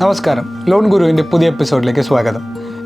നമസ്കാരം. ലോൺ ഗുരുവിന്റെ പുതിയ എപ്പിസോഡിലേക്ക് സ്വാഗതം.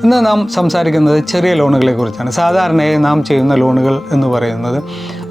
ഇന്ന് നാം സംസാരിക്കുന്നത് ചെറിയ ലോണുകളെ കുറിച്ചാണ് സാധാരണയായി നാം ചെയ്യുന്ന ലോണുകൾ എന്ന് പറയുന്നത്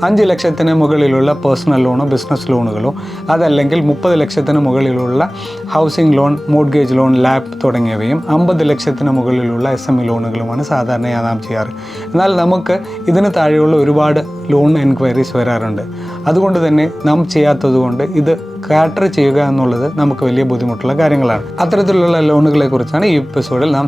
അഞ്ച് ലക്ഷത്തിന് മുകളിലുള്ള പേഴ്സണൽ ലോണോ ബിസിനസ് ലോണുകളോ അതല്ലെങ്കിൽ മുപ്പത് ലക്ഷത്തിന് മുകളിലുള്ള housing loan mortgage loan LAP തുടങ്ങിയവയും അമ്പത് ലക്ഷത്തിന് മുകളിലുള്ള എസ് എം ഇ ലോണുകളുമാണ് സാധാരണയായി നാം ചെയ്യാറ്. എന്നാൽ നമുക്ക് ഇതിന് താഴെയുള്ള ഒരുപാട് ലോൺ എൻക്വയറീസ് വരാറുണ്ട്. അതുകൊണ്ട് തന്നെ നാം ചെയ്യാത്തതുകൊണ്ട് ഇത് കാറ്റർ ചെയ്യുക എന്നുള്ളത് നമുക്ക് വലിയ ബുദ്ധിമുട്ടുള്ള കാര്യങ്ങളാണ്. അത്തരത്തിലുള്ള ലോണുകളെ കുറിച്ചാണ് ഈ എപ്പിസോഡിൽ നാം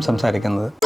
സംസാരിക്കുന്നത്.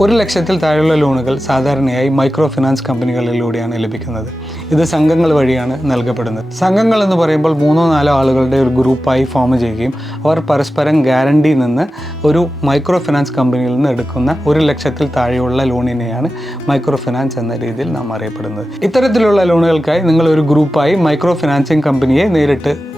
ഒരു ലക്ഷത്തിൽ താഴെയുള്ള ലോണുകൾ സാധാരണയായി മൈക്രോ ഫിനാൻസ് കമ്പനികളിലൂടെയാണ് ലഭിക്കുന്നത്. ഇത് സംഘങ്ങൾ വഴിയാണ് നൽകപ്പെടുന്നത്. സംഘങ്ങൾ എന്ന് പറയുമ്പോൾ മൂന്നോ നാലോ ആളുകളുടെ ഒരു ഗ്രൂപ്പായി ഫോം ചെയ്യുകയും അവർ പരസ്പരം ഗ്യാരണ്ടി നിന്ന് ഒരു മൈക്രോ ഫിനാൻസ് കമ്പനിയിൽ നിന്ന് എടുക്കുന്ന ഒരു ലക്ഷത്തിൽ താഴെയുള്ള ലോണിനെയാണ് മൈക്രോ ഫിനാൻസ് എന്ന രീതിയിൽ നാം അറിയപ്പെടുന്നത്. ഇത്തരത്തിലുള്ള ലോണുകൾക്കായി നിങ്ങൾ ഒരു ഗ്രൂപ്പായി മൈക്രോ ഫിനാൻസിങ് കമ്പനിയെ നേരിട്ട്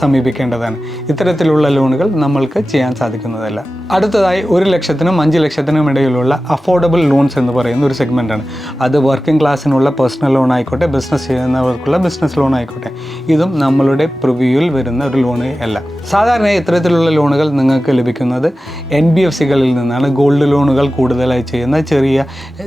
സമീപിക്കേണ്ടതാണ്. ഇത്തരത്തിലുള്ള ലോണുകൾ നമ്മൾക്ക് ചെയ്യാൻ സാധിക്കുന്നതല്ല. അടുത്തതായി ഒരു ലക്ഷത്തിനും അഞ്ച് ലക്ഷത്തിനും ഇടയിലുള്ള അഫോർഡബിൾ ലോൺസ് എന്ന് പറയുന്ന ഒരു സെഗ്മെന്റാണ് അത് വർക്കിംഗ് ക്ലാസ്സിനുള്ള പേഴ്സണൽ ലോൺ ആയിക്കോട്ടെ ബിസിനസ് ചെയ്യുന്നവർക്കുള്ള ബിസിനസ് ലോൺ ആയിക്കോട്ടെ. ഇതും നമ്മളുടെ പ്രിവ്യൂവിൽ വരുന്ന ഒരു ലോൺ അല്ല. സാധാരണ ഇത്തരത്തിലുള്ള ലോണുകൾ നിങ്ങൾക്ക് ലഭിക്കുന്നത് എൻ ബി എഫ് സികളിൽ നിന്നാണ്. ഗോൾഡ് ലോണുകൾ കൂടുതലായി ചെയ്യുന്ന ചെറിയ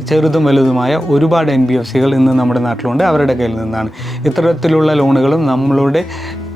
ചെറുതും വലുതുമായ ഒരുപാട് എൻ ബി എഫ് സികൾ ഇന്ന് നമ്മുടെ നാട്ടിലുണ്ട്. അവരുടെ കയ്യിൽ നിന്നാണ്. ഇത്തരത്തിലുള്ള ലോണുകളും നമ്മളുടെ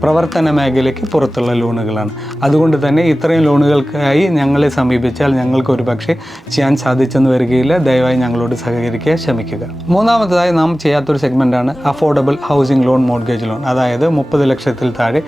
പ്രവർത്തന മേഖലയ്ക്ക് പുറത്തുള്ള ലോണുകളാണ്. അതുകൊണ്ട് തന്നെ ഇത്രയും ലോണുകൾക്കായി ഞങ്ങളെ സമീപിച്ചാൽ ഞങ്ങൾക്ക് ഒരു പക്ഷേ ചെയ്യാൻ സാധിച്ചെന്ന് വരികയില്ല. ദയവായി ഞങ്ങളോട് സഹകരിക്കുക ശ്രമിക്കുക. മൂന്നാമതായി നാം ചെയ്യാത്തൊരു സെഗ്മെന്റാണ് affordable housing loan mortgage loan. അതായത് മുപ്പത് ലക്ഷത്തിൽ താഴെ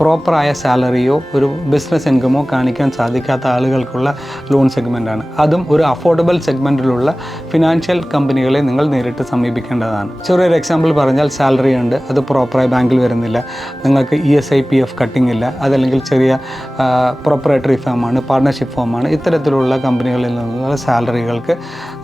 പ്രോപ്പറായ സാലറിയോ ഒരു ബിസിനസ് ഇൻകമോ കാണിക്കാൻ സാധിക്കാത്ത ആളുകൾക്കുള്ള ലോൺ സെഗ്മെന്റാണ് അതും ഒരു അഫോർഡബിൾ സെഗ്മെന്റിലുള്ള ഫിനാൻഷ്യൽ കമ്പനികളെ നിങ്ങൾ നേരിട്ട് സമീപിക്കേണ്ടതാണ്. ചെറിയൊരു എക്സാമ്പിൾ പറഞ്ഞാൽ സാലറി ഉണ്ട്. അത് പ്രോപ്പറായി ബാങ്കിൽ വരുന്നില്ല. നിങ്ങൾക്ക് E S I P F cutting ഇല്ല. അതല്ലെങ്കിൽ ചെറിയ പ്രൊപ്പറേറ്ററി ഫേമാണ് പാർട്ണർഷിപ്പ് ഫേമാണ് ഇത്തരത്തിലുള്ള കമ്പനികളിൽ നിന്നുള്ള സാലറികൾക്ക്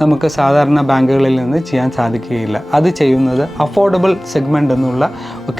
നമുക്ക് സാധാരണ ബാങ്കുകളിൽ നിന്ന് ചെയ്യാൻ സാധിക്കുകയില്ല. അത് ചെയ്യുന്നത് അഫോർഡബിൾ സെഗ്മെന്റ് എന്നുള്ള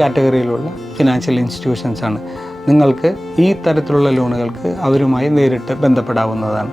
കാറ്റഗറിയിലുള്ള ഫിനാൻഷ്യൽ ഇൻസ്റ്റിറ്റ്യൂഷൻസ് ആണ്. നിങ്ങൾക്ക് ഈ തരത്തിലുള്ള ലോണുകൾക്ക് അവരുമായി നേരിട്ട് ബന്ധപ്പെടാവുന്നതാണ്.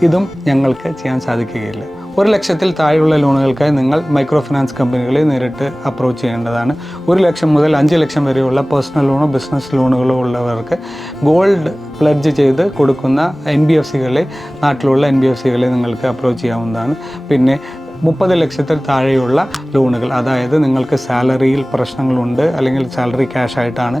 ഇതും ഞങ്ങൾക്ക് ചെയ്യാൻ സാധിക്കുകയില്ല. ഒരു ലക്ഷത്തിൽ താഴെയുള്ള ലോണുകൾക്കായി നിങ്ങൾ മൈക്രോ ഫിനാൻസ് കമ്പനികളെ നേരിട്ട് അപ്രോച്ച് ചെയ്യേണ്ടതാണ്. ഒരു ലക്ഷം മുതൽ അഞ്ച് ലക്ഷം വരെയുള്ള പേഴ്സണൽ ലോണോ ബിസിനസ് ലോണുകളോ ഉള്ളവർക്ക് ഗോൾഡ് പ്ലഡ്ജ് ചെയ്ത് കൊടുക്കുന്ന എൻ ബി എഫ് സികളെ നാട്ടിലുള്ള എൻ ബി എഫ് സികളെ നിങ്ങൾക്ക് അപ്രോച്ച് ചെയ്യാവുന്നതാണ്. പിന്നെ മുപ്പത് ലക്ഷത്തിൽ താഴെയുള്ള ലോണുകൾ അതായത് നിങ്ങൾക്ക് സാലറിയിൽ പ്രശ്നങ്ങളുണ്ട് അല്ലെങ്കിൽ സാലറി ക്യാഷ് ആയിട്ടാണ്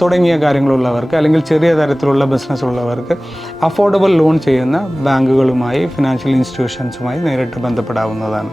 തുടങ്ങിയ കാര്യങ്ങളുള്ളവർക്ക് അല്ലെങ്കിൽ ചെറിയ തരത്തിലുള്ള ബിസിനസ് ഉള്ളവർക്ക് അഫോർഡബിൾ ലോൺ ചെയ്യുന്ന ബാങ്കുകളുമായി ഫിനാൻഷ്യൽ ഇൻസ്റ്റിറ്റ്യൂഷൻസുമായി നേരിട്ട് ബന്ധപ്പെടാവുന്നതാണ്.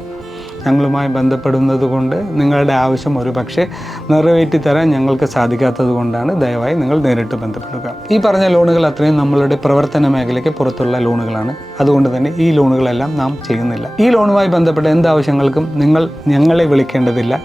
ഞങ്ങളുമായി ബന്ധപ്പെടുന്നത് കൊണ്ട് നിങ്ങളുടെ ആവശ്യം ഒരു പക്ഷേ നിറവേറ്റി തരാൻ ഞങ്ങൾക്ക് സാധിക്കാത്തത് കൊണ്ടാണ് ദയവായി നിങ്ങൾ നേരിട്ട് ബന്ധപ്പെടുക. ഈ പറഞ്ഞ ലോണുകൾ അത്രയും നമ്മളുടെ പ്രവർത്തന മേഖലയ്ക്ക് പുറത്തുള്ള ലോണുകളാണ്. അതുകൊണ്ട് തന്നെ ഈ ലോണുകളെല്ലാം നാം ചെയ്യുന്നില്ല. ഈ ലോണുമായി ബന്ധപ്പെട്ട എന്ത് ആവശ്യങ്ങൾക്കും നിങ്ങൾ ഞങ്ങളെ വിളിക്കേണ്ടതില്ല.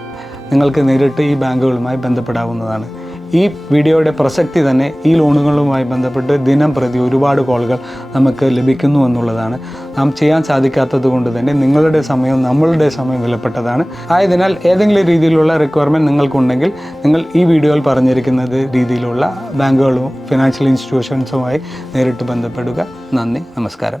നിങ്ങൾക്ക് നേരിട്ട് ഈ ബാങ്കുകളുമായി ബന്ധപ്പെടാവുന്നതാണ്. ഈ വീഡിയോയുടെ പ്രസക്തി തന്നെ ഈ ലോണുകളുമായി ബന്ധപ്പെട്ട് ദിനം പ്രതി ഒരുപാട് കോളുകൾ നമുക്ക് ലഭിക്കുന്നു എന്നുള്ളതാണ്. നാം ചെയ്യാൻ സാധിക്കാത്തത് കൊണ്ട് തന്നെ നിങ്ങളുടെ സമയം നമ്മളുടെ സമയം വിലപ്പെട്ടതാണ്. ആയതിനാൽ ഏതെങ്കിലും രീതിയിലുള്ള റിക്വയർമെന്റ് നിങ്ങൾക്കുണ്ടെങ്കിൽ നിങ്ങൾ ഈ വീഡിയോയിൽ പറഞ്ഞിരിക്കുന്നത് രീതിയിലുള്ള ബാങ്കുകളും ഫിനാൻഷ്യൽ ഇൻസ്റ്റിറ്റ്യൂഷൻസുമായി നേരിട്ട് ബന്ധപ്പെടുക. നന്ദി നമസ്കാരം.